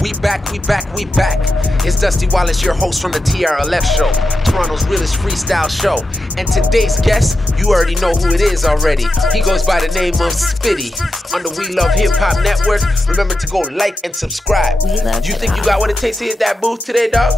We back, we back, we back. It's Dusty Wallace, your host from the TRLF show, Toronto's realest freestyle show. And today's guest, you already know who it is already. He goes by the name of Spitty on the We Love Hip Hop Network. Remember to go like and subscribe. You think you got what it takes to hit that booth today, dog?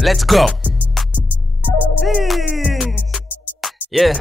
Let's go. Yeah.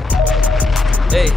Hey.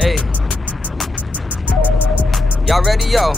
Hey. Y'all ready, yo?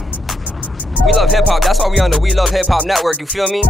We love hip hop. That's why we on the We Love Hip Hop Network. You feel me?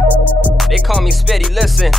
They call me Spitty. Listen.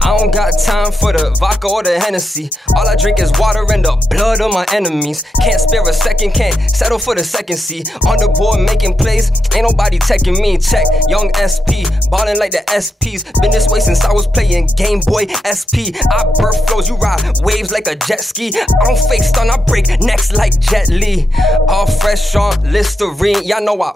I don't got time for the vodka or the Hennessy. All I drink is water and the blood of my enemies. Can't spare a second, can't settle for the second seat. On the board making plays, ain't nobody taking me. Check, young SP, ballin' like the SPs. Been this way since I was playing Game Boy SP. I birth flows, you ride waves like a jet ski. I don't fake stun, I break necks like Jet Li. All fresh on Listerine, y'all know I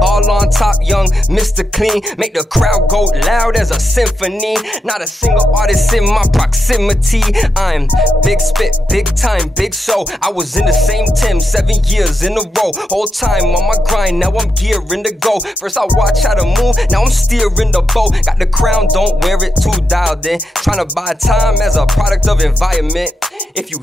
ball on top, young Mr. Clean. Make the crowd go loud as a symphony. Not a single artist in my proximity. I'm big spit, big time, big show. I was in the same team seven years in a row. Whole time on my grind, now I'm gearing to go. First I watch how to move, now I'm steering the boat. Got the crown, don't wear it too dialed in. Trying to buy time as a product of environment. If you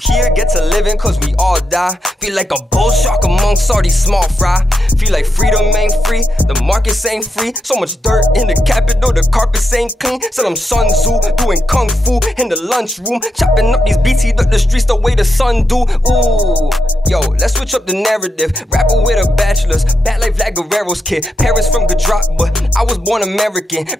here, get to living, cause we all die. Feel like a bull shark amongst all these small fry. Feel like freedom ain't free, the markets ain't free. So much dirt in the capital, the carpets ain't clean. Said I'm Sun Tzu, doing kung fu in the lunchroom. Chopping up these BT up the streets the way the sun do. Ooh, yo, let's switch up the narrative. Rapper with a bachelor's, bad life like Guerrero's kid. Parents from Gujarat, but I was born American.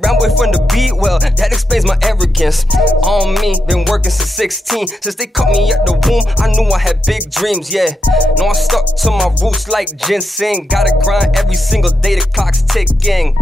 Round with from the beat, well, that explains my arrogance. On me, been working since 16. Since they cut me at the womb, I knew I had big dreams, yeah. No, I stuck to my roots like ginseng. Gotta grind every single day, the clock's ticking.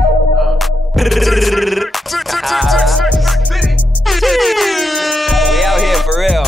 We out here for real.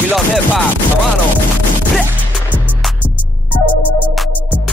We love hip hop. Toronto.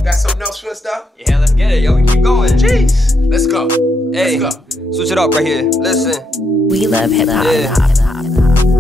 Got something else for us, though? Yeah, let's get it, yo. We keep going. Jeez. Let's go. Hey, Let's go. switch it up right here. Listen, We love hip hop. Yeah.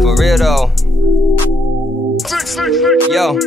for real though. Yo.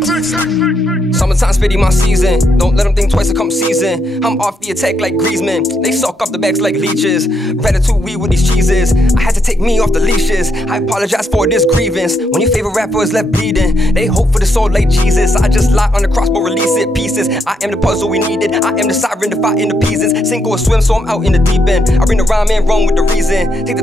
Summertime spitty my season. Don't let them think twice to come season. I'm off the attack like Griezmann. They suck off the backs like leeches. Ratatouille with these cheeses. I had to take me off the leashes. I apologize for this grievance. When your favorite rapper is left bleeding, they hope for the soul like Jesus. I just lie on the crossbow, release it pieces. I am the puzzle we needed. I am the siren to fight in the peasants. Sink or swim, so I'm out in the deep end. I bring the rhyme and wrong with the reason. Take the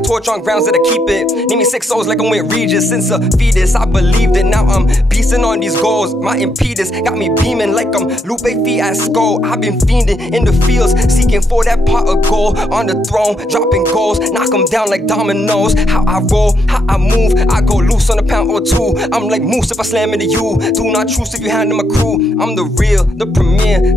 torch on grounds that I keep it. Name me six souls like I'm with Regis. Since a fetus, I believed it. Now I'm piecing on these goals. My impedance got me beaming like I'm Lupe Fiasco. I've been fiending in the fields, seeking for that pot of gold. On the throne, dropping goals, knock them down like dominoes. How I roll, how I move, I go loose on a pound or two. I'm like moose if I slam into you. Do not choose if you handle my crew. I'm the real, the premier.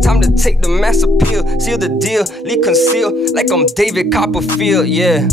Time to take the mass appeal, seal the deal, leave conceal like I'm David Copperfield. Yeah.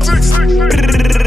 We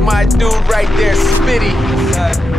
my dude right there, Spitty.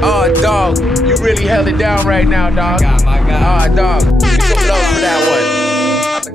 Oh, dog, you really held it down right now, dog. God, my God. Oh, dog, give some love for that one.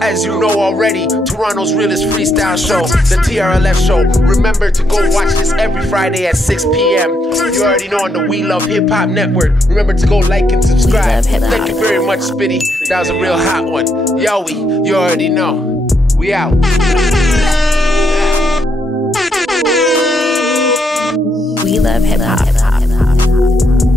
As you know already, Toronto's realest freestyle show, the TRLF show. Remember to go watch this every Friday at 6 p.m. You already know on the We Love Hip Hop Network. Remember to go like and subscribe. love hip hop. Thank you very much, Spitty. That was a real hot one. Yowie, you already know. We out.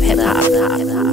Hip hop.